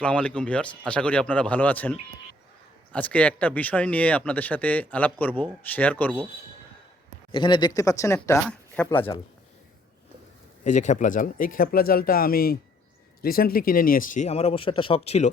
আসসালামু আলাইকুম ভিউয়ার্স, আশা করি আপনারা ভালো আছেন। আজকে একটা বিষয় নিয়ে আপনাদের সাথে আলাপ করব শেয়ার করব। এখানে দেখতে পাচ্ছেন একটা খেপলা জাল। এই যে খেপলা জাল, এই খেপলা জালটা আমি রিসেন্টলি কিনে নিয়ে এসেছি। আমার অবশ্য একটা শখ ছিল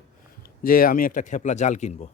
যে আমি একটা খেপলা জাল কিনবো।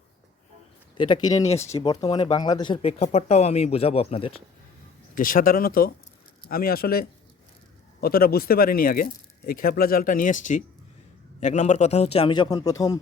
তো এটা কিনে নিয়ে এসেছি। বর্তমানে বাংলাদেশের প্রেক্ষাপটটাও আমি বোঝাবো আপনাদের। যে সাধারণত আমি আসলে অতটা বুঝতে পারিনি আগে। এই খেপলা জালটা নিয়ে এসেছি। এক নম্বর কথা হচ্ছে আমি যখন প্রথম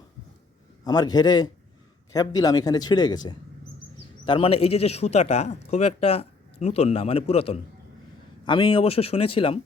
আমার ঘেরে খ্যাপ দিলাম, এখানে ছিঁড়ে গেছে। তার মানে এই যে যে সুতাটা খুব একটা নূতন না মানে পুরাতন। আমি অবশ্য শুনেছিলাম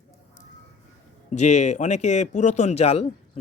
যে অনেকে পুরাতন জাল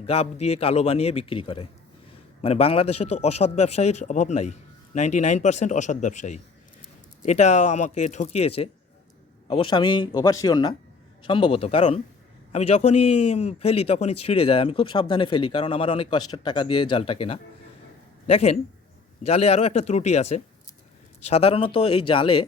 গাব দিয়ে কালো বানিয়ে বিক্রি করে। মানে বাংলাদেশে তো অসৎ ব্যবসায়ীর অভাব নাই, নাইনটি নাইন পার্সেন্ট অসৎ ব্যবসায়ী। এটা আমাকে ঠকিয়েছে। অবশ্য আমি ওভার শিওর না, সম্ভবত কারণ আমি যখনই ফেলি, তখনই ছিঁড়ে যায়। আমি খুব সাবধানে ফেলি, কারণ আমার অনেক কষ্টের টাকা দিয়ে জালটা কেনা। দেখেন, জালে আরও একটা ত্রুটি আছে। সাধারণত এই জালে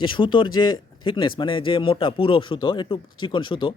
যে সুতোর যে থিকনেস মানে যে মোটা, পুরো সুতো, একটু চিকন সুতো,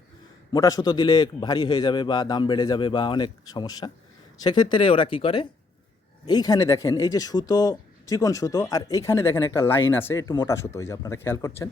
মোটা সুতো দিলে ভারী হয়ে যাবে বা দাম বেড়ে যাবে বা অনেক সমস্যা। সেক্ষেত্রে ওরা কি করে? এইখানে দেখেন, এই যে সুতো, চিকন সুতো, আর এইখানে দেখেন একটা লাইন আছে, একটু মোটা সুতো, এই যে আপনারা খেয়াল করছেন।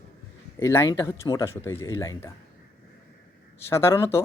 এই লাইনটা হচ্ছে মোটা সুতো, এই যে এই লাইনটা। সাধারণত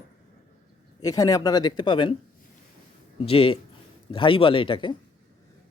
এখানে আপনারা দেখতে পাবেন যে ঘাই বলে এটাকে,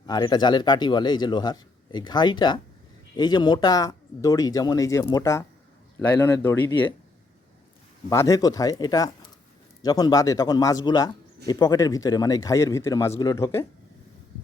আর এটা জালের কাটি বলে, এই যে লোহার। এই ঘাইটা, এই যে মোটা দড়ি, যেমন এই যে মোটা লাইলনের দড়ি দিয়ে বাঁধে কোথায়, এটা যখন বাঁধে তখন মাছগুলা এই পকেটের ভিতরে মানে ঘাইয়ের ভিতরে মাছগুলো ঢোকে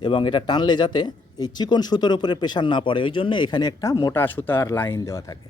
এবং এটা টানলে যাতে এই চিকন সুতোর উপরে প্রেশার না পড়ে। ওই জন্য এখানে একটা মোটা সুতার লাইন দেওয়া থাকে।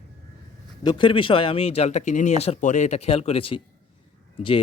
দুঃখের বিষয়, আমি জালটা কিনে নিয়ে আসার পরে এটা খেয়াল করেছি যে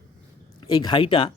এই ঘাইটা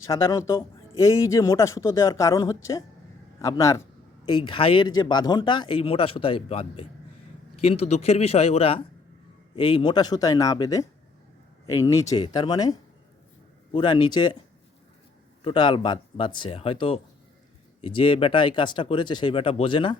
সাধারণত এই যে মোটা সুতো দেওয়ার কারণ হচ্ছে আপনার এই ঘাইয়ের যে বাঁধনটা, এই মোটা সুতায় বাঁধবে। কিন্তু দুঃখের বিষয়, ওরা এই মোটা সুতায় না বেঁধে এই নিচে, তার মানে পুরা নিচে টোটাল বাদ বাঁধছে। হয়তো যে বেটা এই কাজটা করেছে, সেই বেটা বোঝে না,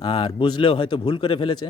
আর বুঝলেও হয়তো ভুল করে ফেলেছে।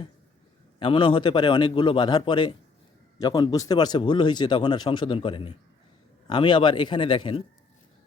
এমনও হতে পারে অনেকগুলো বাধার পরে যখন বুঝতে পারছে ভুল হয়েছে তখন আর সংশোধন করেনি। আমি আবার এখানে দেখেন,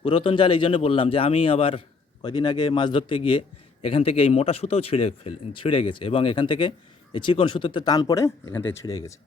পুরাতন জাল এই জন্য বললাম যে আমি আবার কয়দিন আগে মাছ ধরতে গিয়ে এখান থেকে এই মোটা সুতোও ছিঁড়ে ফেল, ছিঁড়ে গেছে এবং এখান থেকে এই চিকন সুতোতে টান পড়ে এখান থেকে ছিঁড়ে গেছে।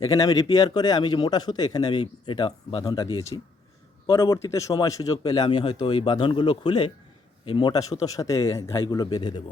এখানে আমি রিপেয়ার করে আমি যে মোটা সুতো, এখানে আমি এটা বাঁধনটা দিয়েছি। পরবর্তীতে সময় সুযোগ পেলে আমি হয়তো এই বাঁধনগুলো খুলে এই মোটা সুতোর সাথে ঘাইগুলো বেঁধে দেব।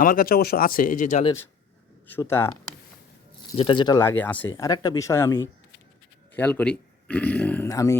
আমার কাছে অবশ্য আছে এই যে জালের সুতা যেটা যেটা লাগে, আছে। আর একটা বিষয় আমি খেয়াল করি, আমি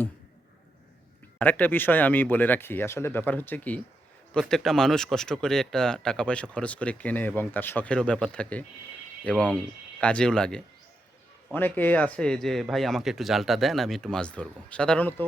আরেকটা বিষয় আমি বলে রাখি। আসলে ব্যাপার হচ্ছে কি, প্রত্যেকটা মানুষ কষ্ট করে একটা টাকা পয়সা খরচ করে কেনে এবং তার শখেরও ব্যাপার থাকে এবং কাজেও লাগে। অনেকে আছে যে, ভাই, আমাকে একটু জালটা দেন, আমি একটু মাছ ধরবো। সাধারণত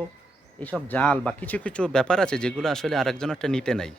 এইসব জাল বা কিছু কিছু ব্যাপার আছে যেগুলো আসলে আরেকজন একটা নিতে নাই।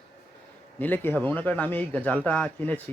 নিলে কী হবে? মনে করেন আমি এই জালটা কিনেছি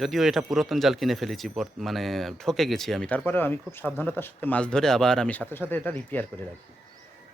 যদিও এটা পুরাতন জাল কিনে ফেলেছি মানে ঠকে গেছি আমি। তারপরেও আমি খুব সাবধানতার সাথে মাছ ধরে আবার আমি সাথে সাথে এটা রিপেয়ার করে রাখি।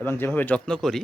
এবং যেভাবে যত্ন করি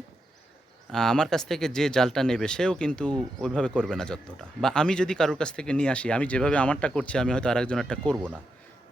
আমার কাছ থেকে যে জালটা নেবে, সেও কিন্তু ওইভাবে করবে না যত্নটা। বা আমি যদি কারোর কাছ থেকে নিয়ে আসি, আমি যেভাবে আমারটা করছি, আমি হয়তো আরেকজনেরটা করব না।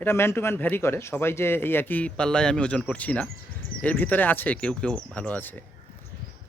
এটা ম্যান টু ম্যান ভ্যারি করে, সবাই যে এই একই পাল্লায় আমি ওজন করছি না, এর ভিতরে আছে, কেউ কেউ ভালো আছে।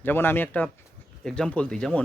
যেমন আমি একটা এক্সাম্পল দিই, যেমন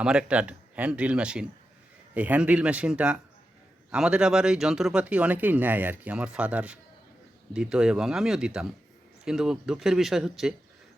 আমার একটা হ্যান্ড ড্রিল মেশিন এই হ্যান্ড ড্রিল মেশিনটা আমাদের আবার এই যন্ত্রপাতি অনেকেই নেয় আর কি। আমার ফাদার দিত এবং আমিও দিতাম। কিন্তু দুঃখের বিষয় হচ্ছে,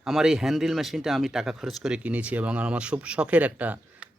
আমার এই হ্যান্ড ড্রিল মেশিনটা আমি টাকা খরচ করে কিনেছি এবং আমার খুব শখের একটা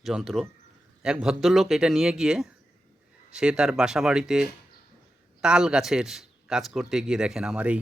যন্ত্র। এক ভদ্রলোক এটা নিয়ে গিয়ে, সে তার বাসা বাড়িতে তাল গাছের কাজ করতে গিয়ে দেখেন, আমার এই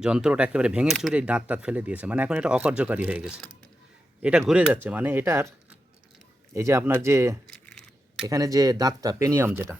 যন্ত্রটা একেবারে ভেঙে চুরে দাঁত টাত ফেলে দিয়েছে। মানে এখন এটা অকার্যকারী হয়ে গেছে। এটা ঘুরে যাচ্ছে। মানে এটার, এই যে আপনার যে এখানে যে দাঁতটা, পেনিয়াম যেটা,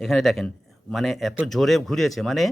এখানে দেখেন মানে এত জোরে ঘুরিয়েছে মানে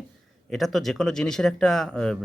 এটা তো যে কোনো জিনিসের একটা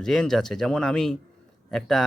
রেঞ্জ আছে। যেমন আমি একটা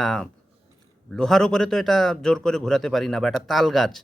লোহার উপরে তো এটা জোর করে ঘোরাতে পারি না, বা একটা তাল গাছ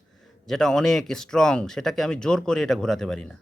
যেটা অনেক স্ট্রং সেটাকে আমি জোর করে এটা ঘোরাতে পারি না।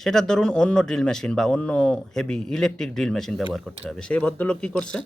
সেটা ধরুন অন্য ড্রিল মেশিন বা অন্য হেভি ইলেকট্রিক ড্রিল মেশিন ব্যবহার করতে হবে। সেই ভদ্রলোক কী করছে?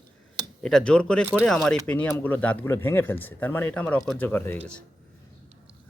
এটা জোর করে করে আমার এই পেনিয়ামগুলো, দাঁতগুলো ভেঙে ফেলছে। তার মানে এটা আমার অকার্যকর হয়ে গেছে।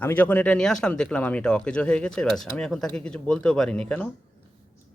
আমি যখন এটা নিয়ে আসলাম, দেখলাম আমি এটা অকেজো হয়ে গেছে, ব্যাস, আমি এখন তাকে কিছু বলতেও পারিনি। কেন?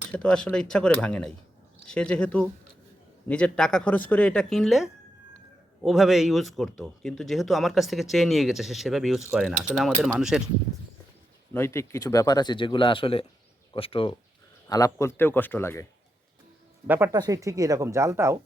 সে তো আসলে ইচ্ছা করে ভাঙে নাই। সে যেহেতু নিজের টাকা খরচ করে এটা কিনলে, ওভাবে ইউজ করতো। কিন্তু যেহেতু আমার কাছ থেকে চেয়ে নিয়ে গেছে, সে সেভাবে ইউজ করে না। আসলে আমাদের মানুষের নৈতিক কিছু ব্যাপার আছে, যেগুলো আসলে কষ্ট, আলাপ করতেও কষ্ট লাগে। ব্যাপারটা সেই ঠিকই এরকম। জালটাও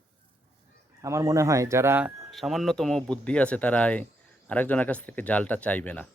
আমার মনে হয়, যারা সামান্যতম বুদ্ধি আছে তারা আরেকজনের কাছ থেকে জালটা চাইবে না।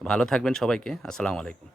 ভালো থাকবেন সবাইকে আসসালামু আলাইকুম।